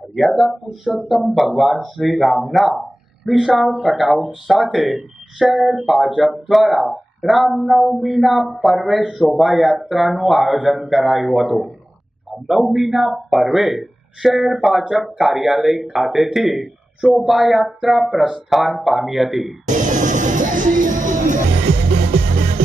મર્યાદા પુરુષોત્તમ ભગવાન શ્રી રામના વિશાળ કટઆઉટ સાથે શહેર ભાજપ દ્વારા રામનવમીના પર્વે શોભાયાત્રાનું આયોજન કરાયું હતું રામનવમીના પર્વે શહેર ભાજપ કાર્યાલય ખાતેથી શોભાયાત્રા પ્રસ્થાન પામી હતી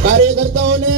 કાર્યકર્તાઓને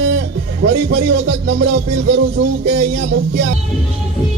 ફરી ફરી વખત નમ્ર અપીલ કરું છું કે અહીંયા મુખ્ય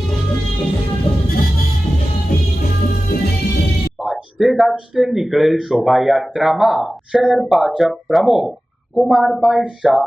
વાજતે ગાજતે નીકળેલ શોભાયાત્રામાં શહેર ભાજપ પ્રમુખ કુમારભાઈ શાહ,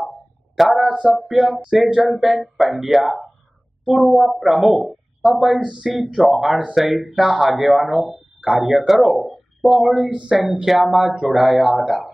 ધારાસભ્ય સેજલબેન પંડ્યા, પૂર્વ પ્રમુખ અભયસિંહ ચૌહાણ સહિતના આગેવાનો કાર્યકરો બહોળી સંખ્યામાં જોડાયા હતા.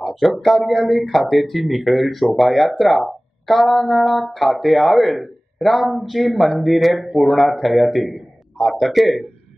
ભાજપ કાર્યાલય ખાતેથી નીકળેલ શોભાયાત્રા કાળાનાળા ખાતે આવેલ રામજી મંદિરે પૂર્ણ થઈ હતી. આ તકે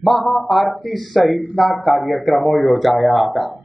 મહાઆરતી સહિતના કાર્યક્રમો યોજાયા હતા.